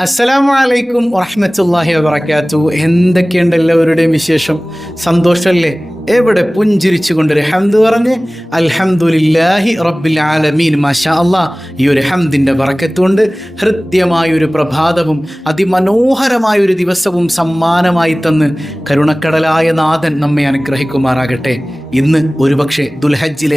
അസ്സലാമു അലൈക്കും വറഹ്മത്തുള്ളാഹി വബറകാത്തു. എന്തൊക്കെയുണ്ട് എല്ലാവരുടെയും വിശേഷം? സന്തോഷമല്ലേ? എവിടെ പുഞ്ചിരിച്ചു പുഞ്ചിരിച്ചുകൊണ്ടൊരു ഹംദ് പറഞ്ഞ് അൽഹംദുലില്ലാഹി റബ്ബിൽ ആലമീൻ മാഷാ അല്ലാ ഈ ഒരു ഹംദിന്റെ വറക്കത്തുകൊണ്ട് ഹൃദ്യമായൊരു പ്രഭാതവും അതിമനോഹരമായൊരു ദിവസവും സമ്മാനമായി തന്ന് കരുണക്കടലായ നാഥൻ നമ്മെ അനുഗ്രഹിക്കുമാറാകട്ടെ. ഇന്ന് ഒരുപക്ഷെ ദുൽഹജ്ജിലെ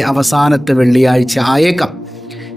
അവസാനത്തെ വെള്ളിയാഴ്ച ആയേക്കാം.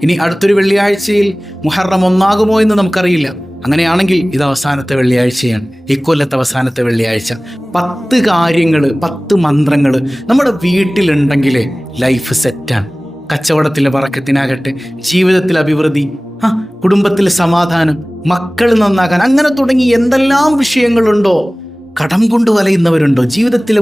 ഇനി അടുത്തൊരു വെള്ളിയാഴ്ചയിൽ മുഹറം ഒന്നാകുമോ എന്ന് നമുക്കറിയില്ല. അങ്ങനെയാണെങ്കിൽ ഇത് അവസാനത്തെ വെള്ളിയാഴ്ചയാണ്. ഇക്കൊല്ലത്തെ അവസാനത്തെ വെള്ളിയാഴ്ച. പത്ത് കാര്യങ്ങൾ പത്ത് മന്ത്രങ്ങൾ നമ്മുടെ വീട്ടിലുണ്ടെങ്കിൽ ലൈഫ് സെറ്റാണ് കച്ചവടത്തിലെ പറക്കത്തിനാകട്ടെ ജീവിതത്തിൽ അഭിവൃദ്ധി ആ കുടുംബത്തിലെ സമാധാനം മക്കൾ നന്നാക്കാൻ അങ്ങനെ തുടങ്ങി എന്തെല്ലാം വിഷയങ്ങളുണ്ടോ? കടം കൊണ്ട് വലയുന്നവരുണ്ടോ? ജീവിതത്തിലെ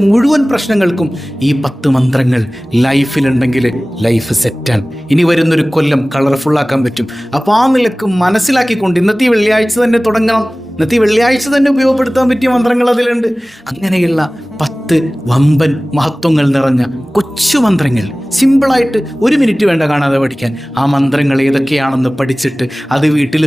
മുഴുവൻ പ്രശ്നങ്ങൾക്കും ഈ പത്ത് മന്ത്രങ്ങൾ ലൈഫിലുണ്ടെങ്കിൽ ലൈഫ് സെറ്റാണ് ഇനി വരുന്നൊരു കൊല്ലം കളർഫുള്ളാക്കാൻ പറ്റും. അപ്പോൾ ആ നിലയ്ക്ക് മനസ്സിലാക്കിക്കൊണ്ട് ഇന്നത്തെ വെള്ളിയാഴ്ച തന്നെ തുടങ്ങണം. ഇന്നത്തെ വെള്ളിയാഴ്ച തന്നെ ഉപയോഗപ്പെടുത്താൻ പറ്റിയ മന്ത്രങ്ങൾ അതിലുണ്ട്. അങ്ങനെയുള്ള പത്ത് വമ്പൻ മഹത്വങ്ങൾ നിറഞ്ഞ കൊച്ചു മന്ത്രങ്ങൾ സിമ്പിളായിട്ട് ഒരു മിനിറ്റ് വേണ്ട കാണാതെ പഠിക്കാൻ. ആ മന്ത്രങ്ങൾ ഏതൊക്കെയാണെന്ന് പഠിച്ചിട്ട് അത് വീട്ടിൽ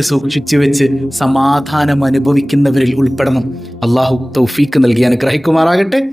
സൂക്ഷിച്ചു വെച്ച് സമാധാനം അനുഭവിക്കുന്നവരിൽ ഉൾപ്പെടണം. അള്ളാഹു തൗഫീക്ക് നൽകി അനുഗ്രഹിക്കുമാറാകട്ടെ.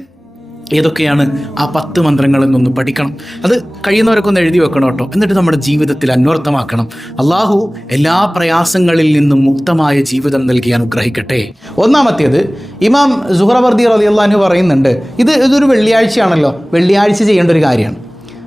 ഏതൊക്കെയാണ് ആ പത്ത് മന്ത്രങ്ങളെന്നൊന്ന് പഠിക്കണം. അത് കഴിയുന്നവരൊക്കെ ഒന്ന് എഴുതി വെക്കണം കേട്ടോ. എന്നിട്ട് നമ്മുടെ ജീവിതത്തിൽ അന്വർത്ഥമാക്കണം. അള്ളാഹു എല്ലാ പ്രയാസങ്ങളിൽ നിന്നും മുക്തമായ ജീവിതം നൽകി അനുഗ്രഹിക്കട്ടെ. ഒന്നാമത്തേത് ഇമാം സുഹറവർദി റതി അള്ളാഹു പറയുന്നുണ്ട് ഇത് ഇതൊരു വെള്ളിയാഴ്ചയാണല്ലോ. വെള്ളിയാഴ്ച ചെയ്യേണ്ട ഒരു കാര്യമാണ്.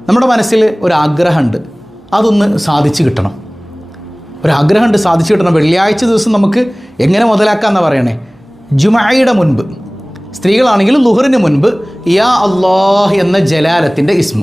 നമ്മുടെ മനസ്സിൽ ഒരു ആഗ്രഹമുണ്ട് അതൊന്ന് സാധിച്ചു കിട്ടണം. ഒരാഗ്രഹമുണ്ട് സാധിച്ചു കിട്ടണം. വെള്ളിയാഴ്ച ദിവസം നമുക്ക് എങ്ങനെ മുതലാക്കാമെന്നാണ് പറയണേ? ജുമായയുടെ മുൻപ്. സ്ത്രീകളാണെങ്കിലും ലുഹറിന് മുൻപ് യാ അള്ളാഹ് എന്ന ജലാലത്തിന്റെ ഇസ്മ.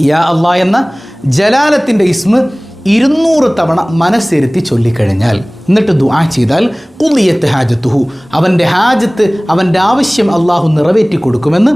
യാ അള്ളാഹ് എന്ന ജലാലത്തിന്റെ ഇസ്മ ഇരുന്നൂറ് തവണ മനസ്സിരുത്തി ചൊല്ലിക്കഴിഞ്ഞാൽ എന്നിട്ട് ദുആ ചെയ്താൽ കുലിയത്ത് ഹാജത്തുഹു. അവന്റെ ഹാജത്ത് അവന്റെ ആവശ്യം അള്ളാഹു നിറവേറ്റി കൊടുക്കുമെന്ന്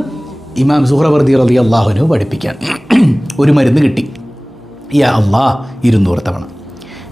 ഇമാം സുഹ്രവർദി അലി അള്ളാഹുവിന് പഠിപ്പിക്കാൻ. ഒരു മരുന്ന് കിട്ടി. യാ അള്ളാ ഇരുന്നൂറ് തവണ.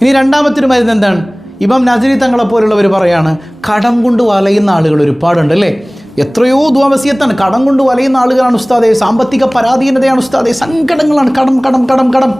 ഇനി രണ്ടാമത്തെ ഒരു മരുന്ന് എന്താണ്? ഇമാം നാസിരി തങ്ങളെ പോലുള്ളവർ പറയാണ് കടം കൊണ്ട് വലയുന്ന ആളുകൾ ഒരുപാടുണ്ട് അല്ലേ? എത്രയോ ദ്വാവസ്യത്താണ്. കടം കൊണ്ട് വലയുന്ന ആളുകളാണ് ഉസ്താദെ സാമ്പത്തിക പരാധീനതയാണ് ഉസ്താദെ. സങ്കടങ്ങളാണ്. കടം കടം കടം കടം.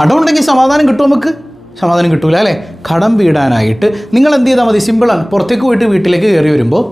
കടം ഉണ്ടെങ്കിൽ സമാധാനം കിട്ടും നമുക്ക്. സമാധാനം കിട്ടൂല അല്ലേ? കടം വീടാനായിട്ട്. നിങ്ങൾ എന്ത് ചെയ്താൽ മതി സിമ്പിളാണ് പുറത്തേക്ക് പോയിട്ട് വീട്ടിലേക്ക് കയറി വരുമ്പോൾ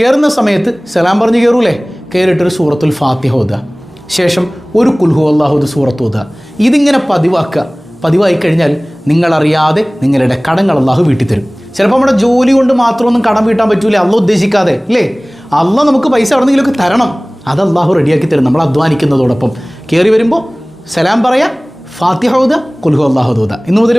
കയറുന്ന സമയത്ത് സലാം പറഞ്ഞ് കയറൂലേ? കയറിയിട്ടൊരു സൂറത്തുൽ ഫാത്തിഹ ഓതുക. ശേഷം ഒരു കുൽഹു അള്ളാഹുദ് സൂറത്ത് ഓതുക. ഇതിങ്ങനെ പതിവാക്കുക. പതിവായി കഴിഞ്ഞാൽ നിങ്ങളറിയാതെ നിങ്ങളുടെ കടങ്ങൾ അള്ളാഹു വീട്ടിൽ തരും ചിലപ്പോൾ നമ്മുടെ ജോലി കൊണ്ട് മാത്രമൊന്നും കടം വീട്ടാൻ പറ്റൂല. അള്ള ഉദ്ദേശിക്കാതെ അല്ലേ അള്ള നമുക്ക് പൈസ എവിടെന്നെങ്കിലുമൊക്കെ തരണം. അത് അള്ളാഹു റെഡിയാക്കി തരും നമ്മൾ അധ്വാനിക്കുന്നതോടൊപ്പം. കയറി വരുമ്പോൾ സലാം പറയാ ഫാത്തിഹൗദ കുൽഹു അള്ളാഹു ഓതുക ഇന്ന് മുതൽ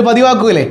പതിവാക്കുകയല്ലേ?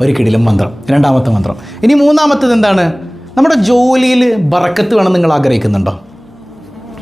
ഒരു കിടിലും മന്ത്രം രണ്ടാമത്തെ മന്ത്രം. ഇനി മൂന്നാമത്തത് എന്താണ്? നമ്മുടെ ജോലിയിൽ ബറക്കത്ത് വേണം നിങ്ങൾ ആഗ്രഹിക്കുന്നുണ്ടോ?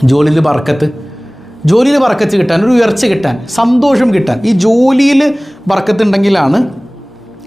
ജോലിയിൽ ബറക്കത്ത് ജോലിയിൽ വറക്കച്ച് കിട്ടാൻ ഒരു ഉയർച്ച കിട്ടാൻ സന്തോഷം കിട്ടാൻ. ഈ ജോലിയിൽ വറക്കത്തുണ്ടെങ്കിലാണ്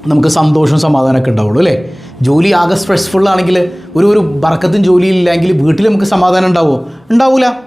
നമുക്ക് സന്തോഷവും സമാധാനമൊക്കെ ഉണ്ടാവുള്ളൂ അല്ലേ? ജോലി ആകെ സ്ട്രെസ്ഫുൾ ആണെങ്കിൽ ഒരു ഒരു വറക്കത്തും ജോലിയില്ലെങ്കിൽ വീട്ടിൽ നമുക്ക് സമാധാനം ഉണ്ടാവുമോ? ഉണ്ടാവില്ല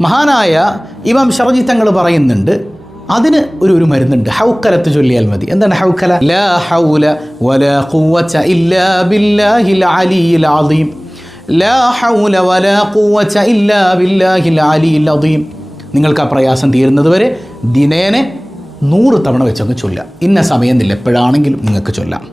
മഹാനായ ഇമാം ഷർജി തങ്ങൾ പറയുന്നുണ്ട് അതിന് ഒരു ഒരു മരുന്നുണ്ട്. ഹൗക്കലത്ത് ചൊല്ലിയാൽ മതി. എന്താണ് ഹൗക്കല? ലാ ഹൗല വലാ ഖുവത ഇല്ലാ ബില്ലാഹിൽ അലിയിൽ അദീം. ലാ ഹൗല വലാ ഖുവത ഇല്ലാ ബില്ലാഹിൽ അലിയിൽ അദീം. നിങ്ങൾക്ക് ആ പ്രയാസം തീരുന്നതുവരെ ദിനേനെ നൂറ് തവണ വെച്ചങ്ങ് ചൊല്ലാം ഇന്ന സമയമില്ല എപ്പോഴാണെങ്കിലും നിങ്ങൾക്ക് ചൊല്ലാം.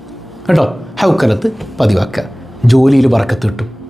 കേട്ടോ? ഹൗക്കലത്ത് പതിവാക്കുക. ജോലിയിൽ വറക്കത്ത് കിട്ടും.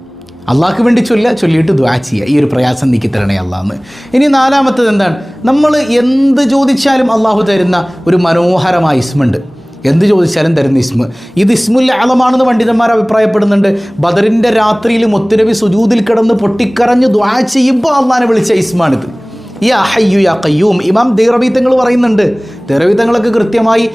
അള്ളാഹ്ക്ക് വേണ്ടി ചൊല്ല ചൊല്ലിയിട്ട് ദ്വാ ചെയ്യുക. ഈ ഒരു പ്രയാസം നീക്കി തരണേ അള്ളാന്ന് ഇനി നാലാമത്തത് എന്താണ്? നമ്മൾ എന്ത് ചോദിച്ചാലും അള്ളാഹു തരുന്ന ഒരു മനോഹരമായ ഇസ്മുണ്ട്. എന്ത് ചോദിച്ചാലും തരുന്ന ഇസ്മ. ഇത് ഇസ്മുൽ ആലമാണെന്ന് പണ്ഡിതന്മാർ അഭിപ്രായപ്പെടുന്നുണ്ട്. ബദറിന്റെ രാത്രിയിൽ മുത്തുരവി സുജൂതിൽ കിടന്ന് പൊട്ടിക്കറഞ്ഞ് ദ്വാ ചെയ്യുമ്പോൾ അള്ളാനെ വിളിച്ച ഇസ്മാണിത്. യാ ഹയ്യു യാ കയ്യൂം ഇമാം ദൈറവീത്തങ്ങൾ പറയുന്നുണ്ട്. ദേറവീത്തങ്ങളൊക്കെ കൃത്യമായി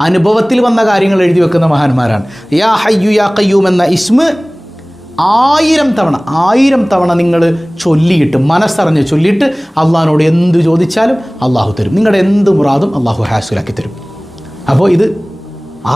അനുഭവത്തിൽ വന്ന കാര്യങ്ങൾ എഴുതി വെക്കുന്ന മഹാന്മാരാണ്. യാ ഹയ്യു യാ കയ്യൂം എന്ന ഇസ്മ ആയിരം തവണ ആയിരം തവണ നിങ്ങൾ ചൊല്ലിയിട്ട് മനസ്സറിഞ്ഞ് ചൊല്ലിയിട്ട് അള്ളാഹിനോട് എന്ത് ചോദിച്ചാലും അള്ളാഹു തരും. നിങ്ങളുടെ എന്ത് മുറാദും അള്ളാഹു ഹാസുലാക്കി തരും. അപ്പോൾ ഇത്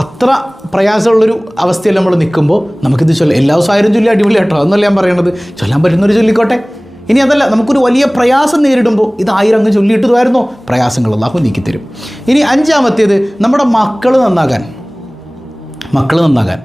അത്ര പ്രയാസമുള്ളൊരു അവസ്ഥയിൽ നമ്മൾ നിൽക്കുമ്പോൾ നമുക്കിത് ചൊല്ലാം എല്ലാ ദിവസവും ആയിരം ചൊല്ലി അടിപൊളി കേട്ടോ അതൊന്നല്ല ഞാൻ പറയണത്. ചൊല്ലാൻ പറ്റുന്നൊരു ചൊല്ലിക്കോട്ടെ. ഇനി അതല്ല നമുക്കൊരു വലിയ പ്രയാസം നേരിടുമ്പോൾ ഇത് ആയിരം അങ്ങ് ചൊല്ലിയിട്ടതായിരുന്നോ. പ്രയാസങ്ങൾ അള്ളാഹു നീക്കിത്തരും. ഇനി അഞ്ചാമത്തേത് നമ്മുടെ മക്കൾ നന്നാകാൻ. മക്കൾ നന്നാകാൻ.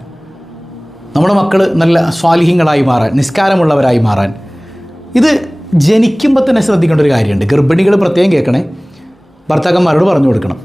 നമ്മുടെ മക്കൾ നല്ല സ്വാലിഹ്യങ്ങളായി മാറാൻ നിസ്കാരമുള്ളവരായി മാറാൻ. ഇത് ജനിക്കുമ്പോൾ തന്നെ ശ്രദ്ധിക്കേണ്ട ഒരു കാര്യമുണ്ട്. ഗർഭിണികൾ പ്രത്യേകം കേൾക്കണേ. ഭർത്താക്കന്മാരോട് പറഞ്ഞു കൊടുക്കണം.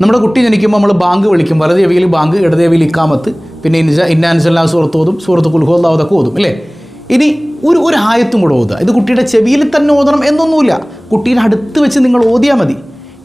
നമ്മുടെ കുട്ടി ജനിക്കുമ്പോൾ നമ്മൾ ബാങ്ക് വിളിക്കും. വലതേവിയിൽ ബാങ്ക് ഇടതേവിയിൽ ഇക്കാമത്ത് പിന്നെ ഇന്ന ഇന്നാൻസല്ലാ സൂറത്ത് കുൽഹോല്ലാ അതൊക്കെ ഓതും അല്ലേ? ഇനി ഒരു ഒരു ആയത്തും കൂടെ ഓതുക. ഇത് കുട്ടിയുടെ ചെവിയിൽ തന്നെ ഓതണം എന്നൊന്നുമില്ല. കുട്ടിയുടെ അടുത്ത് വെച്ച് നിങ്ങൾ ഓതിയാൽ മതി.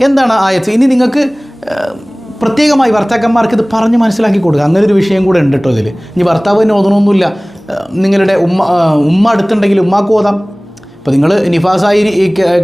എന്താണ് ആയത്ത്? ഇനി നിങ്ങൾക്ക് പ്രത്യേകമായി ഭർത്താക്കന്മാർക്ക് ഇത് പറഞ്ഞ് മനസ്സിലാക്കി കൊടുക്കുക. അങ്ങനെ ഒരു വിഷയം കൂടെ ഉണ്ട് കേട്ടോ ഇതിൽ ഇനി ഭർത്താവ് തന്നെ ഓതണമൊന്നുമില്ല. നിങ്ങളുടെ ഉമ്മ ഉമ്മ അടുത്തുണ്ടെങ്കിൽ ഉമ്മാക്ക് ഓതാം. ഇപ്പോൾ നിങ്ങൾ നിഫാസായി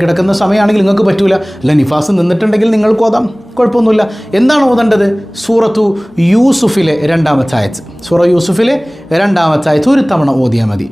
കിടക്കുന്ന സമയമാണെങ്കിൽ നിങ്ങൾക്ക് പറ്റൂല. അല്ല നിഫാസ് നിന്നിട്ടുണ്ടെങ്കിൽ നിങ്ങൾക്ക് ഓതാം. കുഴപ്പമൊന്നുമില്ല. എന്താണ് ഓതേണ്ടത്? സൂറത്തു യൂസുഫിലെ രണ്ടാമത്തെ ആയത്ത് സൂറ യൂസുഫിലെ രണ്ടാമത്തെ ആയത്ത് ഒരു തവണ ഓതിയാൽ മതി.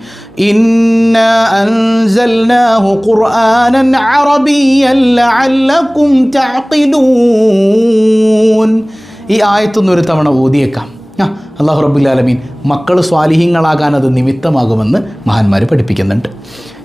ഈ ആയത്തൊന്നൊരു തവണ ഓതിയേക്കാം. ആ അള്ളാഹു റബുല്ലാലമീൻ മക്കൾ സ്വാലിഹ്യങ്ങളാകാൻ അത് നിമിത്തമാകുമെന്ന് മഹാന്മാർ പഠിപ്പിക്കുന്നുണ്ട്.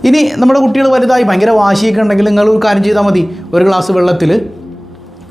ഇനി നമ്മുടെ കുട്ടികൾ വലുതായി ഭയങ്കര വാശിയൊക്കെ ഉണ്ടെങ്കിൽ നിങ്ങൾ ഒരു കാര്യം ചെയ്താൽ മതി. ഒരു ഗ്ലാസ് വെള്ളത്തിൽ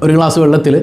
ഒരു ഗ്ലാസ് വെള്ളത്തിൽ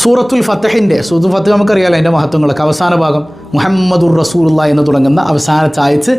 സൂറത്തുൽ ഫത്തഹിന്റെ സൂറത്തുൽ ഫത്തഹ് നമുക്കറിയാലോ അതിന്റെ മഹത്വങ്ങളൊക്കെ. അവസാന ഭാഗം മുഹമ്മദുർ റസൂലുള്ള എന്ന് തുടങ്ങുന്ന അവസാന ചായച്ച്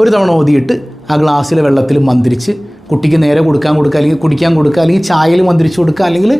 ഒരു തവണ ഓതിയിട്ട് ആ ഗ്ലാസ്സിലെ വെള്ളത്തിൽ മന്ത്രിച്ച് കുട്ടിക്ക് നേരെ കൊടുക്കാൻ കൊടുക്കുക അല്ലെങ്കിൽ കുടിക്കാൻ കൊടുക്കുക അല്ലെങ്കിൽ ചായയിൽ മന്ത്രിച്ച് കൊടുക്കുക അല്ലെങ്കിൽ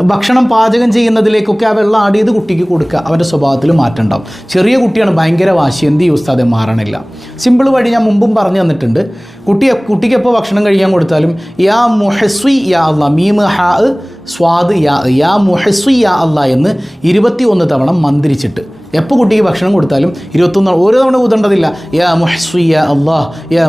ഭക്ഷണം പാചകം ചെയ്യുന്നതിലേക്കൊക്കെ ആ വെള്ളം ആഡ് ചെയ്ത് കുട്ടിക്ക് കൊടുക്കുക. അവന്റെ സ്വഭാവത്തിൽ മാറ്റം ഉണ്ടാവും. ചെറിയ കുട്ടിയാണ് ഭയങ്കര വാശി. എന്ത് യൂസ് അത് മാറണില്ല. സിമ്പിൾ വഴി ഞാൻ മുമ്പും പറഞ്ഞു തന്നിട്ടുണ്ട്. കുട്ടി കുട്ടിക്ക് എപ്പോൾ ഭക്ഷണം കഴിക്കാൻ കൊടുത്താലും യാ മുഹസ്വി യാ അല്ല മീമ് ഹാ സ്വാദ് യാ യാ മുഹസ്വി യാ അല്ല എന്ന് ഇരുപത്തി ഒന്ന് തവണ മന്ത്രിച്ചിട്ട്. എപ്പോൾ കുട്ടിക്ക് ഭക്ഷണം കൊടുത്താലും ഇരുപത്തൊന്ന് ഓരോ തവണ ഊതേണ്ടതില്ല. യാ മുഹസ്വി യാ അള്ളാഹ് യാ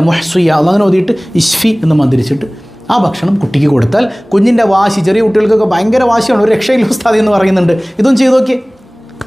മുഹസ്വി യാ അള്ളാഹ് അങ്ങനെ ഓതിയിട്ട് ഇഷ്ഫി എന്ന് മന്ത്രിച്ചിട്ട് ആ ഭക്ഷണം കുട്ടിക്ക് കൊടുത്താൽ കുഞ്ഞിന്റെ വാശി ചെറിയ കുട്ടികൾക്കൊക്കെ ഭയങ്കര വാശിയാണ്. ഒരു രക്ഷയില്ല ഉസ്താദി എന്ന് പറയുന്നുണ്ട്. ഇതൊന്നും ചെയ്തു നോക്കിയേ.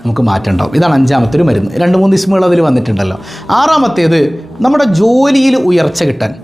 നമുക്ക് മാറ്റം ഉണ്ടാവും ഇതാണ് അഞ്ചാമത്തെ ഒരു മരുന്ന്. രണ്ട് മൂന്ന് ഇസ്മുകൾ അതിൽ വന്നിട്ടുണ്ടല്ലോ. ആറാമത്തേത് നമ്മുടെ ജോലിയിൽ ഉയർച്ച കിട്ടാൻ.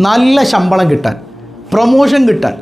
നല്ല ശമ്പളം കിട്ടാൻ. പ്രൊമോഷൻ കിട്ടാൻ.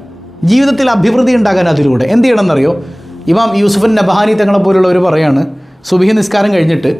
ജീവിതത്തിൽ അഭിവൃദ്ധി ഉണ്ടാകാൻ അതിലൂടെ. എന്ത് ചെയ്യണമെന്നറിയോ? ഇമാം യൂസുഫൻ നബഹാനി തങ്ങളെ പോലുള്ളവർ പറയാണ് സുബിഹി നിസ്കാരം കഴിഞ്ഞിട്ട്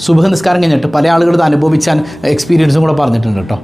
സുബഹ നിസ്കാരം കഴിഞ്ഞിട്ട് പല ആളുകൾ ഇത് അനുഭവിച്ച എക്സ്പീരിയൻസും കൂടെ പറഞ്ഞിട്ടുണ്ട് കേട്ടോ.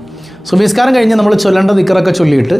സുബഹി നിസ്കാരം കഴിഞ്ഞ് നമ്മൾ ചൊല്ലേണ്ട നിക്കറൊക്കെ ചൊല്ലിയിട്ട്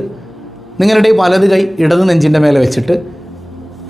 നിങ്ങളുടെ വലത് കൈ ഇടത് നെഞ്ചിന്റെ മേലെ വെച്ചിട്ട്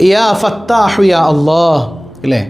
യാ ഫത്താഹു യാ അള്ളാ ഇല്ലേ?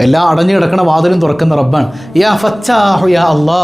എല്ലാ അടഞ്ഞു കിടക്കുന്ന വാതിലും തുറക്കുന്ന റബ്ബാണ്. യാ ഫത്താഹു യാ അള്ളാ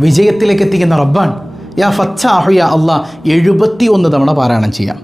വിജയത്തിലേക്ക് എത്തിക്കുന്ന റബ്ബാണ്. യാ ഫത്താഹു യാ അള്ളാ എഴുപത്തി ഒന്ന് തവണ പാരായണം ചെയ്യാം.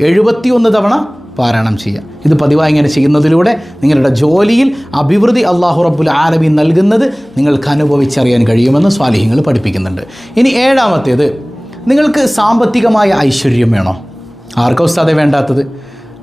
എഴുപത്തി ഒന്ന് തവണ പാരായണം ചെയ്യുക. ഇത് പതിവായി ഇങ്ങനെ ചെയ്യുന്നതിലൂടെ നിങ്ങളുടെ ജോലിയിൽ അഭിവൃദ്ധി അള്ളാഹു റബ്ബുൽ ആലമീൻ നൽകുന്നത് നിങ്ങൾക്ക് അനുഭവിച്ചറിയാൻ കഴിയുമെന്ന് സ്വാലിഹ്യങ്ങൾ പഠിപ്പിക്കുന്നുണ്ട്. ഇനി ഏഴാമത്തേത് നിങ്ങൾക്ക് സാമ്പത്തികമായ ഐശ്വര്യം വേണോ? ആർക്കും ഉസ്താദെ വേണ്ടാത്തത്?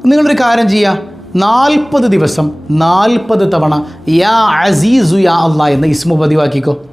നിങ്ങളൊരു കാര്യം ചെയ്യുക നാൽപ്പത് ദിവസം നാൽപ്പത് തവണ യാ അസീസു യാ അള്ളാ എന്ന ഇസ്മു പതിവാക്കിക്കോ.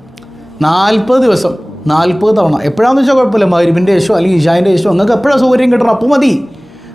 നാൽപ്പത് ദിവസം നാൽപ്പത് തവണ. എപ്പോഴാണെന്ന് വെച്ചാൽ കുഴപ്പമില്ല. മരുവിന്റെ യേശോ അല്ലെങ്കിൽ ഇഷാന്റെ യേശോ നിങ്ങൾക്ക് എപ്പോഴാണ് സൗകര്യം കിട്ടണം? അപ്പോൾ മതി.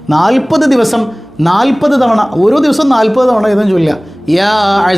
നാൽപ്പത് ദിവസം നാൽപ്പത് തവണ ഓരോ ദിവസം നാൽപ്പത് തവണ ഇതും ചൊല്ലുക യാ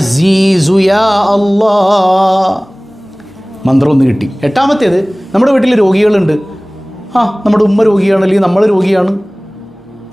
യാ മന്ത്രം ഒന്ന് കിട്ടി. എട്ടാമത്തേത് നമ്മുടെ വീട്ടിൽ രോഗികളുണ്ട്. ആ നമ്മുടെ ഉമ്മ രോഗിയാണ് അല്ലെങ്കിൽ നമ്മൾ രോഗിയാണ്.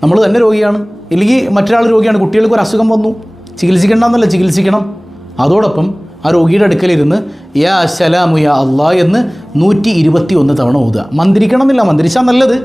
നമ്മൾ തന്നെ രോഗിയാണ്. ഇല്ലെങ്കിൽ മറ്റൊരാൾ രോഗിയാണ് കുട്ടികൾക്ക് ഒരു അസുഖം വന്നു. ചികിത്സിക്കണ്ടെന്നല്ല ചികിത്സിക്കണം. അതോടൊപ്പം ആ രോഗിയുടെ അടുക്കലിരുന്ന് യാ സലാമു യാ അള്ളാ എന്ന് നൂറ്റി ഇരുപത്തി ഒന്ന് തവണ ഓതുക. മന്ത്രിക്കണം എന്നില്ല മന്ത്രിച്ചാൽ നല്ലത്.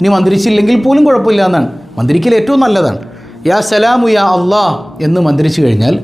ഇനി മന്ത്രിച്ചില്ലെങ്കിൽ പോലും കുഴപ്പമില്ല എന്നാണ്. മന്ത്രിക്കൽ ഏറ്റവും നല്ലതാണ്. യാ സലാമു യാ അള്ളാ എന്ന് മന്ത്രിച്ചു കഴിഞ്ഞാൽ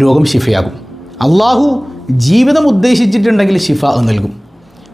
രോഗം ശിഫയാകും. അള്ളാഹു ജീവിതം ഉദ്ദേശിച്ചിട്ടുണ്ടെങ്കിൽ ശിഫ നൽകും.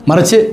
മറിച്ച്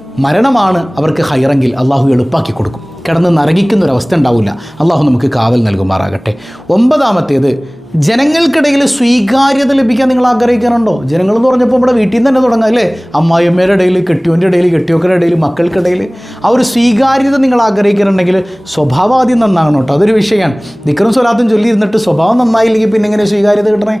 മരണമാണ് അവർക്ക് ഹൈറെങ്കിൽ അള്ളാഹു എളുപ്പാക്കി കൊടുക്കും. കിടന്ന് നരകിക്കുന്ന ഒരു അവസ്ഥ ഉണ്ടാവില്ല. അള്ളാഹു നമുക്ക് കാവൽ നൽകുമാറാകട്ടെ. ഒമ്പതാമത്തേത് ജനങ്ങൾക്കിടയിൽ സ്വീകാര്യത ലഭിക്കാൻ നിങ്ങൾ ആഗ്രഹിക്കാനുണ്ടോ ജനങ്ങൾ എന്ന് പറഞ്ഞപ്പോൾ നമ്മുടെ വീട്ടിൽ നിന്ന് തന്നെ തുടങ്ങാം അല്ലേ? അമ്മായിയമ്മയുടെ ഇടയിൽ കെട്ടിയോന്റെ ഇടയിൽ കെട്ടിയോക്കരുടെ ഇടയിൽ മക്കൾക്കിടയിൽ. ആ ഒരു സ്വീകാര്യത നിങ്ങൾ ആഗ്രഹിക്കുന്നുണ്ടെങ്കിൽ സ്വഭാവം ആദ്യം നന്നാകണം കേട്ടോ. അതൊരു വിഷയമാണ്. ദിക്കറും സ്വലാത്തും ചൊല്ലിയിരുന്നിട്ട് സ്വഭാവം നന്നായില്ലെങ്കിൽ പിന്നെ എങ്ങനെ സ്വീകാര്യത കിട്ടണേ?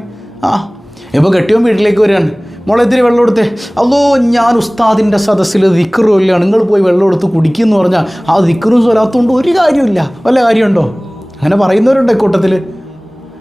ആ ഇപ്പോൾ കെട്ടിയോൻ വീട്ടിലേക്ക് വരികയാണ്. മോളെ ഇത്തിരി വെള്ളം എടുത്തേ. അതോ ഞാൻ ഉസ്താദിന്റെ സദസ്സിൽ ദിക്കറും ഇല്ല നിങ്ങൾ പോയി വെള്ളം എടുത്ത് കുടിക്കുമെന്ന് പറഞ്ഞാൽ ആ ദിക്കറും സ്വലാത്തും കൊണ്ട് ഒരു കാര്യമില്ല വല്ല കാര്യമുണ്ടോ? അങ്ങനെ പറയുന്നവരുണ്ട് കൂട്ടത്തിൽ.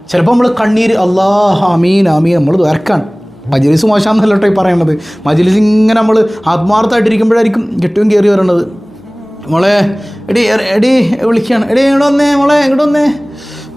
ചിലപ്പോൾ നമ്മൾ കണ്ണീര് അള്ളാഹ് അമീൻ അമീൻ നമ്മൾ ദ്വാരക്കാൻ മജിലിസ് മോശമെന്നല്ല കേട്ടോ ഈ പറയണത്. മജിലിസ് ഇങ്ങനെ നമ്മൾ ആത്മാർത്ഥമായിട്ടിരിക്കുമ്പോഴായിരിക്കും ഏറ്റവും കയറി വരണത്. മോളെ എടി എടി വിളിക്കുകയാണ് എടി ഇങ്ങോട്ട് വന്നേ മോളെ ഇങ്ങോട്ട് വന്നേ?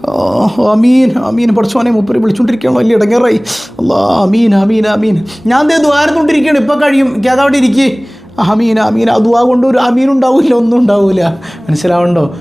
ഓ അമീൻ അമീൻ പഠിച്ചോനെ മുപ്പര് വിളിച്ചുകൊണ്ടിരിക്കുകയാണോ വലിയ ഇടങ്ങേറായി. അല്ലാ അമീൻ അമീൻ അമീൻ ഞാൻ ദേ ദ്വാരത്തോണ്ടിരിക്കുകയാണ് ഇപ്പം കഴിയും. എനിക്ക് അവിടെ ഇരിക്കേ. അമീൻ അമീൻ ദ്വാ കൊണ്ട് ഒരു അമീൻ ഉണ്ടാവില്ല ഒന്നും ഉണ്ടാവില്ല മനസ്സിലാവണ്ടോ?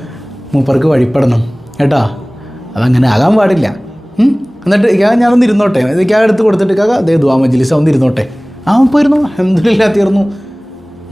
മൂപ്പർക്ക് വഴിപ്പെടണം. കേട്ടാ? അതങ്ങനെ ആകാൻ പാടില്ല? എന്നിട്ട് ഇക്കാ ഞാനൊന്ന് ഇരുന്നോട്ടെ. ഇക്കാ എടുത്ത് കൊടുത്തിട്ട് കാക്ക അതേ ദുവാ മജ്ലിസ ഒന്ന് ഇരുന്നോട്ടെ. ആ പോയിരുന്നു എന്തില്ല തീർന്നു.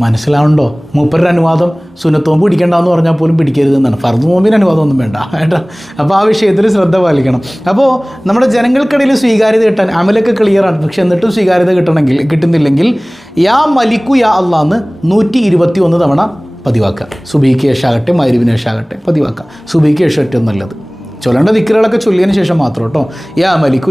മനസ്സിലാവണ്ടോ? മൂപ്പരുടെ അനുവാദം സുനത്തോമ്പ് പിടിക്കേണ്ടെന്ന് പറഞ്ഞാൽ പോലും പിടിക്കരുത് എന്നാണ് ഫർദ് നോമ്പിന് അനുവാദം ഒന്നും വേണ്ട. കേട്ടോ? അപ്പോൾ ആ വിഷയത്തിൽ ശ്രദ്ധ പാലിക്കണം. അപ്പോൾ നമ്മുടെ ജനങ്ങൾക്കിടയിൽ സ്വീകാര്യത കിട്ടാൻ അമലൊക്കെ ക്ലിയറാണ് പക്ഷെ എന്നിട്ടും സ്വീകാര്യത കിട്ടണമെങ്കിൽ കിട്ടുന്നില്ലെങ്കിൽ യാ മലിക്കു യാ അള്ളാന്ന് നൂറ്റി ഇരുപത്തി ഒന്ന് തവണ പതിവാക്കുക സുബിക്ക് യേശാകട്ടെ മരുവിന് യേശാകട്ടെ പതിവാക്കുക. സുബിക്ക് യേശു ഏറ്റവും നല്ലത് ചൊല്ലേണ്ട ദിക്കറുകളൊക്കെ ചൊല്ലിയതിന് ശേഷം മാത്രം കേട്ടോ. യാ മലിക്കു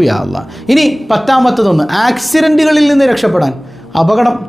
യാ അല്ല ഇനി പത്താമത്തതൊന്ന് ആക്സിഡന്റുകളിൽ നിന്ന് രക്ഷപ്പെടാൻ. അപകടം.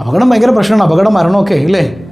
അപകടം ഭയങ്കര പ്രശ്നമാണ്. അപകടം മരണമൊക്കെ ഇല്ലേ?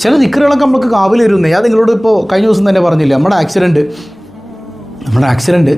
ചില ദിക്കറുകളൊക്കെ നമുക്ക് കാവിൽ വരുന്നേ ഞാൻ നിങ്ങളോട് ഇപ്പോൾ കഴിഞ്ഞ ദിവസം തന്നെ പറഞ്ഞില്ലേ നമ്മുടെ ആക്സിഡന്റ് നമ്മുടെ ആക്സിഡന്റ്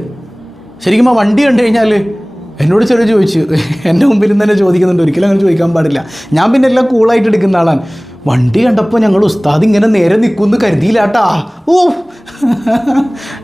ശരിക്കും ആ വണ്ടി കണ്ടു കഴിഞ്ഞാൽ എന്നോട് ചെറിയ ചോദിച്ചു. എന്റെ മുമ്പിൽ നിന്ന് തന്നെ ചോദിക്കുന്നുണ്ട്. ഒരിക്കലും അങ്ങനെ ചോദിക്കാൻ പാടില്ല. ഞാൻ പിന്നെ എല്ലാം കൂളായിട്ട് എടുക്കുന്ന ആളാണ്. വണ്ടി കണ്ടപ്പോൾ ഞങ്ങൾ ഉസ്താദ് ഇങ്ങനെ നേരെ നിൽക്കുമെന്ന് കരുതിയില്ലാട്ടാ. ഓ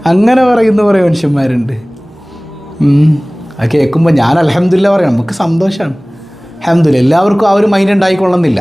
അങ്ങനെ പറയുന്ന കുറേ മനുഷ്യന്മാരുണ്ട്. അത് കേൾക്കുമ്പോൾ ഞാൻ അലഹമില്ല പറയാം നമുക്ക് സന്തോഷമാണ് അലഹമില്ല എല്ലാവർക്കും ആ ഒരു മൈൻഡ് ഉണ്ടായിക്കൊള്ളുന്നില്ല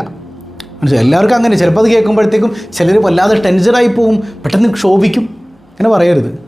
മനസ്സിലായി? എല്ലാവർക്കും അങ്ങനെ ചിലപ്പോൾ അത് കേൾക്കുമ്പോഴത്തേക്കും ചിലർ വല്ലാതെ ടെൻഷനായി പോകും പെട്ടെന്ന് ക്ഷോഭിക്കും. അങ്ങനെ പറയരുത്.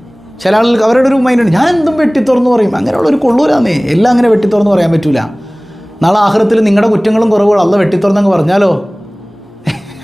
ചില ആളുകൾക്ക് അവരുടെ ഒരു മൈൻഡ് ഉണ്ട് ഞാൻ എന്തും വെട്ടിത്തുറന്ന് പറയും. അങ്ങനെയുള്ള ഒരു കൊള്ളൂരാന്നേ. എല്ലാം അങ്ങനെ വെട്ടിത്തുറന്ന് പറയാൻ പറ്റൂല. നാളെ ആഹ്ലത്തിൽ നിങ്ങളുടെ കുറ്റങ്ങളും കുറവുകളും അല്ല വെട്ടിത്തുറന്നങ്ങ് പറഞ്ഞാലോ?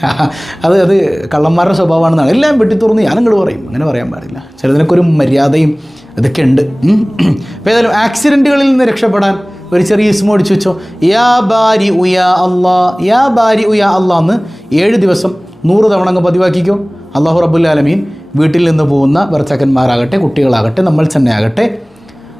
അത് അത് കള്ളന്മാരുടെ സ്വഭാവമാണെന്നാണ്. എല്ലാം വെട്ടിത്തുറന്ന് ഞാനങ്ങോട് പറയും. അങ്ങനെ പറയാൻ പാടില്ല. ചിലതിനൊക്കെ ഒരു മര്യാദയും ഇതൊക്കെ ഉണ്ട്. അപ്പോൾ ഏതായാലും ആക്സിഡന്റുകളിൽ നിന്ന് രക്ഷപ്പെടാൻ ഒരു ചെറിയ ഇസ്മ അടിച്ചു വെച്ചോ. യാ ബാരി ഉയാ അള്ളാ യാ ബാരി ഉയാ അള്ളാ എന്ന് ഏഴ് ദിവസം നൂറ് തവണ അങ്ങ് പതിവാക്കിക്കോ. അള്ളാഹു റബുല്ലാലമീൻ വീട്ടിൽ നിന്ന് പോകുന്ന ഭർത്താക്കന്മാരാകട്ടെ കുട്ടികളാകട്ടെ നമ്മൾ തന്നെ ആകട്ടെ.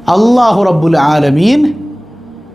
അള്ളാഹു റബ്ബുൽ ആലമീൻ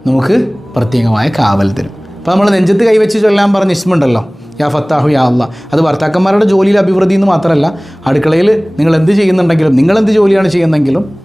നമുക്ക് പ്രത്യേകമായ കാവൽ തരും. അപ്പോൾ നമ്മൾ നെഞ്ചത്ത് കൈവച്ച് ചൊല്ലാൻ പറഞ്ഞ ഇസ്മുണ്ടല്ലോ യാ ഫത്താഹു യാ അല്ല അത് ഭർത്താക്കന്മാരുടെ ജോലിയിലെ അഭിവൃദ്ധി എന്ന് മാത്രമല്ല അടുക്കളയിൽ നിങ്ങൾ എന്ത് ചെയ്യുന്നുണ്ടെങ്കിലും നിങ്ങൾ എന്ത് ജോലിയാണ് ചെയ്യുന്നെങ്കിലും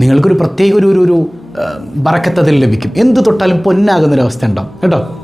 നിങ്ങൾക്കൊരു പ്രത്യേക ഒരു ഒരു ഒരു ബറക്കത്ത് അതിൽ ലഭിക്കും. എന്ത് തൊട്ടാലും പൊന്നാകുന്നൊരവസ്ഥ ഉണ്ടാവും. കേട്ടോ?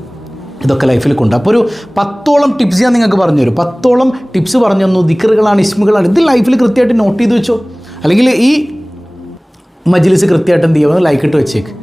ഇതൊക്കെ ലൈഫിൽ കൊണ്ട്. അപ്പോൾ ഒരു പത്തോളം ടിപ്സ് ഞാൻ നിങ്ങൾക്ക് പറഞ്ഞു തരും. പത്തോളം ടിപ്സ് പറഞ്ഞു തന്നു. ദിക്കറുകളാണ് ഇസ്മുകളാണ്. ഇത് ലൈഫിൽ കൃത്യമായിട്ട് നോട്ട് ചെയ്ത് വെച്ചോ. അല്ലെങ്കിൽ ഈ മജ്ലിസ് കൃത്യമായിട്ട് എന്ത് ചെയ്യുമെന്ന് ലൈക്ക് ഇട്ട് വെച്ചേക്ക്.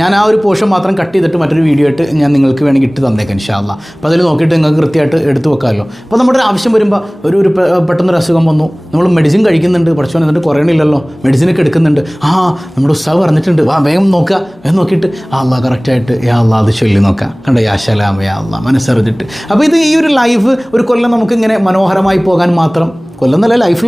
ഞാൻ ആ ഒരു പോർഷൻ മാത്രം കട്ട് ചെയ്തിട്ട് മറ്റൊരു വീഡിയോ ആയിട്ട് ഞാൻ നിങ്ങൾക്ക് വേണമെങ്കിൽ ഇട്ട് തന്നേക്കാം ഇൻഷാല്ല അപ്പോൾ അതിൽ നോക്കിയിട്ട് നിങ്ങൾക്ക് കൃത്യമായിട്ട് എടുത്തു വെക്കാമല്ലോ. അപ്പോൾ നമ്മുടെ ഒരു ആവശ്യം വരുമ്പോൾ ഒരു ഒരു പെട്ടെന്നൊരു അസുഖം വന്നു. നമ്മൾ മെഡിസിൻ കഴിക്കുന്നുണ്ട് പഠിച്ചു എന്നിട്ട് കുറയണില്ലല്ലോ. മെഡിസിനൊക്കെ എടുക്കുന്നുണ്ട്. ആ നമ്മുടെ ഉത്സാഹം പറഞ്ഞിട്ടുണ്ട് ആ വേഗം നോക്കുക. വേഗം നോക്കിയിട്ട് ആ അള്ളാ കറക്റ്റായിട്ട് യാ അള്ളാ അത് ചൊല്ലി നോക്കാം. കണ്ട യാ ശലാം യാ അള്ളാഹ് മനസ്സറിഞ്ഞിട്ട്. അപ്പോൾ ഇത് ഈ ഒരു ലൈഫ് ഒരു കൊല്ലം നമുക്കിങ്ങനെ മനോഹരമായി പോകാൻ മാത്രം കൊല്ലം എന്നല്ല ലൈഫ്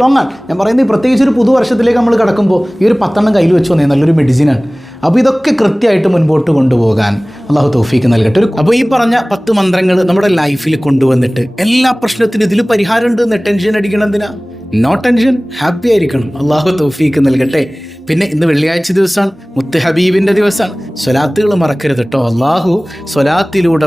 ലോങ് ആണ്. ഞാൻ പറയുന്നത് പ്രത്യേകിച്ച് ഒരു പുതുവർഷത്തിലേക്ക് നമ്മൾ കിടക്കുമ്പോൾ ഈ ഒരു പത്തെണ്ണം കയ്യിൽ വെച്ച് വന്നേ നല്ലൊരു മെഡിസിനാണ് അപ്പോൾ ഇതൊക്കെ കൃത്യമായിട്ട് മുൻപോട്ട് കൊണ്ടുപോകാൻ അള്ളാഹു തൗഫീക്ക് നൽകട്ടെ. ഒരു അപ്പോൾ ഈ പറഞ്ഞ പത്ത് മന്ത്രങ്ങൾ നമ്മുടെ ലൈഫിൽ കൊണ്ടുവന്നിട്ട് എല്ലാ പ്രശ്നത്തിനും ഇതിൽ പരിഹാരമുണ്ട് എന്ന് ടെൻഷൻ അടിക്കണം എന്തിനാ? നോ ടെൻഷൻ ഹാപ്പി ആയിരിക്കണം. അള്ളാഹു തൗഫീക്ക് നൽകട്ടെ. പിന്നെ ഇന്ന് വെള്ളിയാഴ്ച ദിവസമാണ് മുത്ത് ഹബീബിന്റെ ദിവസമാണ്. സ്വലാത്തുകൾ മറക്കരുത് കേട്ടോ അള്ളാഹു സ്വലാത്തിലൂടെ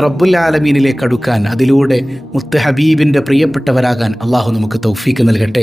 റബ്ബുൽ ആലമീനിലേക്ക് അടുക്കാൻ അതിലൂടെ മുത്ത് ഹബീബിന്റെ പ്രിയപ്പെട്ടവരാകാൻ അള്ളാഹു നമുക്ക് തൗഫീക്ക് നൽകട്ടെ.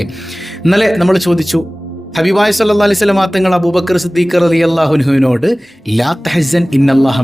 ഇന്നലെ നമ്മൾ ചോദിച്ചു ഹബീബായ് സല്ലാ അലൈഹി സ്വലം തങ്ങൾ അബൂബക്കർ സിദ്ദീഖർ അലി അള്ളാഹുനുഹുവിനോട് ലാ ഇന്നല്ലാഹ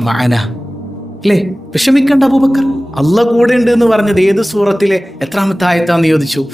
അല്ലേ? വിഷമിക്കണ്ട അബൂബക്കർ. അല്ല കൂടെ ഉണ്ട് എന്ന് പറഞ്ഞത് ഏത് സൂറത്തിലെ എത്രാമത്തെ ആയത്താന്ന് ചോദിച്ചു.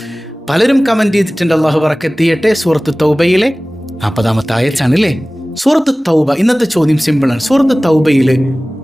പലരും കമന്റ് ചെയ്തിട്ടുണ്ട് അള്ളാഹു പറക്കെത്തിയട്ടെ സൂറത്ത് തൗബയിലെ നാൽപ്പതാമത്തെ ആയത്താണ് അല്ലേ സൂറത്ത് തൗബ ഇന്നത്തെ ചോദ്യം സിമ്പിളാണ് സൂറത്ത് തൗബയിൽ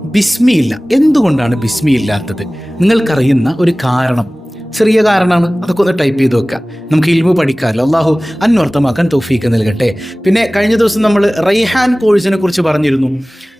ബിസ്മി ഇല്ല എന്തുകൊണ്ടാണ് ബിസ്മി ഇല്ലാത്തത് നിങ്ങൾക്കറിയുന്ന ഒരു കാരണം. ചെറിയ കാരണമാണ്. അതൊക്കെ ഒന്ന് ടൈപ്പ് ചെയ്ത് വെക്കുക നമുക്ക് ഇൽമു പഠിക്കാമല്ലോ അള്ളാഹു അന്വർത്ഥമാക്കാൻ തൗഫീക്ക് നൽകട്ടെ. പിന്നെ കഴിഞ്ഞ ദിവസം നമ്മൾ റൈഹാൻ കോഴ്സിനെ കുറിച്ച് പറഞ്ഞിരുന്നു.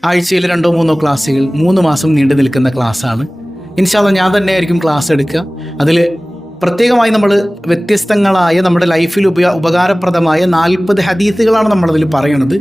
ആഴ്ചയിൽ രണ്ടോ മൂന്നോ ക്ലാസ്സുകൾ മൂന്ന് മാസം നീണ്ടു നിൽക്കുന്ന ക്ലാസ്സാണ്. ഇൻഷാല്ല ഞാൻ തന്നെ ആയിരിക്കും ക്ലാസ് എടുക്കുക. അതിൽ പ്രത്യേകമായി നമ്മൾ വ്യത്യസ്തങ്ങളായ നമ്മുടെ ലൈഫിൽ ഉപയ ഉപകാരപ്രദമായ നാൽപ്പത് ഹദീസുകളാണ് നമ്മളതിൽ പറയുന്നത്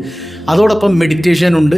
അതോടൊപ്പം മെഡിറ്റേഷൻ ഉണ്ട്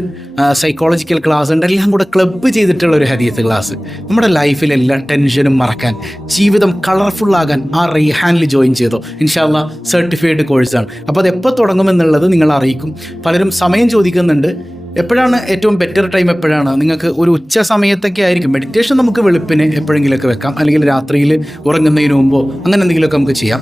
സൈക്കോളജിക്കൽ ക്ലാസ് ഉണ്ട് എല്ലാം കൂടെ ക്ലബ്ബ് ചെയ്തിട്ടുള്ള ഒരു ഹദീസ് ക്ലാസ് നമ്മുടെ ലൈഫിലെല്ലാം എല്ലാ ടെൻഷനും മറക്കാൻ ജീവിതം കളർഫുള്ളാകാൻ ആ റീഹാനിൽ ജോയിൻ ചെയ്തോ ഇൻഷാല്ല സർട്ടിഫൈഡ് കോഴ്സാണ് അപ്പോൾ അത് എപ്പോൾ തുടങ്ങുമെന്നുള്ളത് നിങ്ങൾ അറിയിക്കും പലരും സമയം ചോദിക്കുന്നുണ്ട് എപ്പോഴാണ് ഏറ്റവും ബെറ്റർ ടൈം എപ്പോഴാണ്? നിങ്ങൾക്ക് ഒരു ഉച്ച സമയത്തൊക്കെ ആയിരിക്കും. മെഡിറ്റേഷൻ നമുക്ക് വെളുപ്പിന് എപ്പോഴെങ്കിലുമൊക്കെ വെക്കാം. അല്ലെങ്കിൽ രാത്രിയിൽ ഉറങ്ങുന്നതിന് മുമ്പോ അങ്ങനെ എന്തെങ്കിലുമൊക്കെ നമുക്ക് ചെയ്യാം.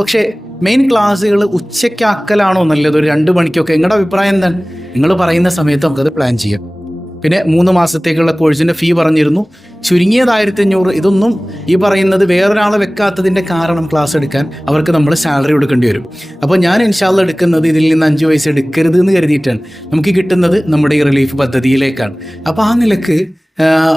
പക്ഷേ മെയിൻ ക്ലാസ്സുകൾ ഉച്ചയ്ക്കാക്കലാണോ നല്ലത്? ഒരു രണ്ട് മണിക്കൊക്കെ. നിങ്ങളുടെ അഭിപ്രായം എന്താണ്? നിങ്ങൾ പറയുന്ന സമയത്ത് നമുക്കത് പ്ലാൻ ചെയ്യാം. പിന്നെ മൂന്ന് മാസത്തേക്കുള്ള കോഴ്സിന്റെ ഫീ പറഞ്ഞിരുന്നു. ചുരുങ്ങിയത് ആയിരത്തി അഞ്ഞൂറ് ഇതൊന്നും ഈ പറയുന്നത് വേറൊരാൾ വെക്കാത്തതിന്റെ കാരണം ക്ലാസ് എടുക്കാൻ അവർക്ക് നമ്മൾ സാലറി കൊടുക്കേണ്ടി വരും. അപ്പോൾ ഞാൻ ഇൻഷാല്ല എടുക്കുന്നത് ഇതിൽ നിന്ന് അഞ്ച് പൈസ എടുക്കരുത് എന്ന് കരുതിയിട്ടാണ്. നമുക്ക് കിട്ടുന്നത് നമ്മുടെ ഈ റിലീഫ് പദ്ധതിയിലേക്കാണ്. അപ്പോൾ ആ നിലയ്ക്ക്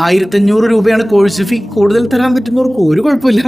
ആയിരത്തഞ്ഞൂറ് രൂപയാണ് കോഴ്സ് ഫീ കൂടുതൽ തരാൻ പറ്റുന്നവർക്ക് ഒരു കുഴപ്പമില്ല.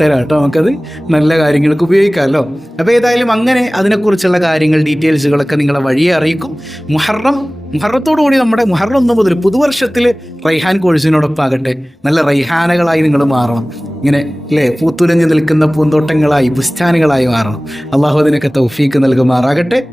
തരാം കേട്ടോ നമുക്കത് നല്ല കാര്യങ്ങൾക്ക് ഉപയോഗിക്കാമല്ലോ. അപ്പോൾ ഏതായാലും അങ്ങനെ അതിനെക്കുറിച്ചുള്ള കാര്യങ്ങൾ ഡീറ്റെയിൽസുകളൊക്കെ നിങ്ങളെ വഴിയെ അറിയിക്കും. മുഹറം മുഹറത്തോടു കൂടി നമ്മുടെ മുഹറം ഒന്ന് മുതൽ പുതുവർഷത്തിൽ റൈഹാൻ കോഴ്സിനോടൊപ്പം ആകട്ടെ. നല്ല റൈഹാനകളായി നിങ്ങൾ മാറണം. ഇങ്ങനെ അല്ലേ പൂത്തുലഞ്ഞു നിൽക്കുന്ന പൂന്തോട്ടങ്ങളായി ബുസ്റ്റാനുകളായി മാറണം. അള്ളാഹു അതിനൊക്കെ തൗഫീക്ക് നൽകുമാറാകട്ടെ.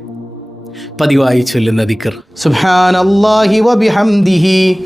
പതിവായി ചൊല്ലുന്ന ദിക്കർ സുബ്ഹാനല്ലാഹി വബിഹംദിഹി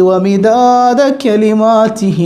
ومداد كلماته.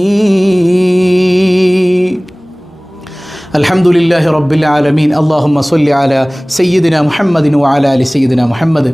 അലഹമുല്ലാഹി റബ്ബിൽ ആലമീൻ. അള്ളാഹുമ്മ സൊല്ലി അല സയ്യിദിന മുഹമ്മദിനു ആല അലി സയ്യിദിന മുഹമ്മദ്.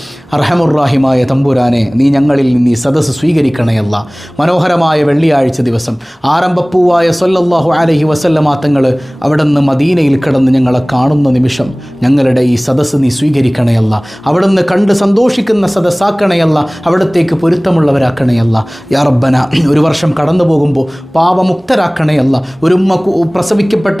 അർഹമുറാഹിമായ തമ്പുരാനെ നീ ഞങ്ങളിൽ നിന്ന് ഈ സദസ്സ് സ്വീകരിക്കണയല്ല മനോഹരമായ വെള്ളിയാഴ്ച ദിവസം ആരംഭപ്പൂവായ സൊല്ലാഹു അലഹി വസല്ലമാത്തങ്ങൾ അവിടെ നിന്ന് മദീനയിൽ കിടന്ന് ഞങ്ങളെ കാണുന്ന നിമിഷം ഞങ്ങളുടെ ഈ സദസ്സ് നീ സ്വീകരിക്കണയല്ല അവിടെ നിന്ന് കണ്ട് സന്തോഷിക്കുന്ന സദസ്സാക്കണയല്ല അവിടത്തേക്ക് പൊരുത്തമുള്ളവരാക്കണയല്ല യാറബ്ബന ഒരു വർഷം കടന്നു പോകുമ്പോൾ പാപമുക്തരാക്കണയല്ല ഒരു ഉമ്മ പ്രസവിക്കപ്പെട്ട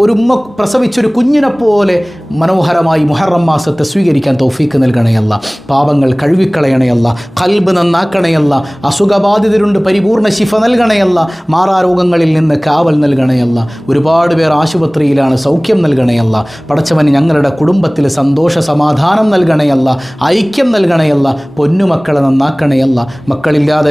ഒരു ഉമ്മ പ്രസവിച്ചൊരു കുഞ്ഞിനെ പോലെ മനോഹരമായി മുഹറം മാസത്തെ സ്വീകരിക്കാൻ തൗഫീക്ക് നൽകണയല്ല പാപങ്ങൾ കഴുകിക്കളയണയല്ല കൽബ് നന്നാക്കണയല്ല അസുഖബാധിതരുണ്ട് പരിപൂർണ ശിഫ നൽകണയല്ല മാറാരോഗങ്ങളിൽ നിന്ന് കാവൽ നൽകണയല്ല ഒരുപാട് പേർ ആശുപത്രിയിലാണ് സൗഖ്യം നൽകണയല്ല പടച്ചവന് ഞങ്ങളുടെ കുടുംബത്തിൽ സന്തോഷ സമാധാനം നൽകണയല്ല ഐക്യം നൽകണയല്ല പൊന്നുമക്കളെ നന്നാക്കണയല്ല മക്കളില്ലാതെ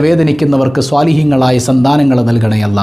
വേദനിക്കുന്നവർക്ക് സ്വാലിഹ്യങ്ങളായ സന്താനങ്ങൾ നൽകണയല്ല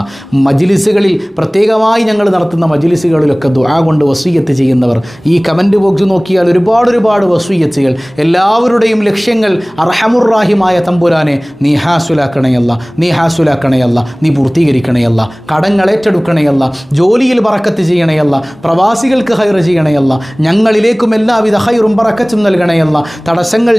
മജിലിസുകളിൽ പ്രത്യേകമായി ഞങ്ങൾ നടത്തുന്ന മജിലിസുകളിലൊക്കെ ദുആ കൊണ്ട് വസൂയത്ത് ചെയ്യുന്നവർ. ഈ കമന്റ് ബോക്സ് നോക്കിയാൽ ഒരുപാട് ഒരുപാട് വസൂയത്തുകൾ. എല്ലാവരുടെയും ലക്ഷ്യങ്ങൾ അർഹമുറാഹിമായ തമ്പുരാനെ നീ ഹാസുലാക്കണയല്ല നീ ഹാസുലാക്കണയല്ല നീ പൂർത്തീകരിക്കണയല്ല കടങ്ങൾ ഏറ്റെടുക്കണയല്ല ജോലിയിൽ പറക്കത്ത് ചെയ്യണയല്ല പ്രവാസികൾക്ക് ഹൈർ ചെയ്യണയല്ല ഞങ്ങളിലേക്കും എല്ലാവിധ ഹൈറും പറക്കച്ചും നൽകണയല്ല തടസ്സങ്ങൾ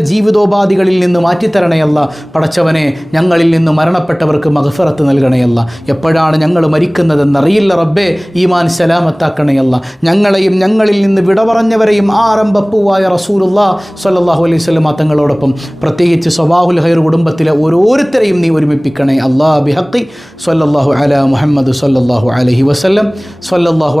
ജീവിതോപാധികളിൽ നിന്ന് മാറ്റിത്തരണയല്ല. പടച്ചവനെ ഞങ്ങളിൽ നിന്ന് മരണപ്പെട്ടവർക്ക് മഹഫറത്ത് നൽകണയല്ല. എപ്പോഴാണ് ഞങ്ങൾ മരിക്കുന്നതെന്നറിയില്ല റബ്ബേ. ഈമാൻ സലാമത്താക്കണയല്ല ഞങ്ങളെയും ഞങ്ങളിൽ നിന്ന് വിട പറഞ്ഞവരെയും ആരംഭപ്പൂവായ റസൂലുള്ള സല്ലല്ലാഹു അലൈഹി വസല്ലം തങ്ങളോടൊപ്പം. പ്രത്യേകിച്ച് സ്വബാഹുൽ ഹൈർ കുടുംബത്തിലെ ഓരോരുത്തരെയും നീ ഒരുമിപ്പിക്കണേ അല്ലാ ബിഹക്കി സല്ലല്ലാഹു അല മുഹമ്മദ് സല്ലല്ലാഹു അലൈഹി വസല്ലം. സല്ലല്ലാഹു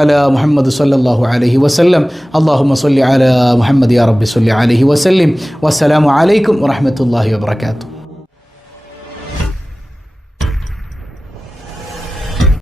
അല മുഹമ്മദ് സല്ലല്ലാഹു അലൈഹി വസല്ലം. അല്ലാഹുമ്മ സല്ലി അല മുഹമ്മദ് യാ റബ്ബി സല്ലി അലൈഹി വസ്ല്ലിം. വസ്സലാമു അലൈക്കും വറഹ്മത്തുള്ളാഹി വബറകാതുഹു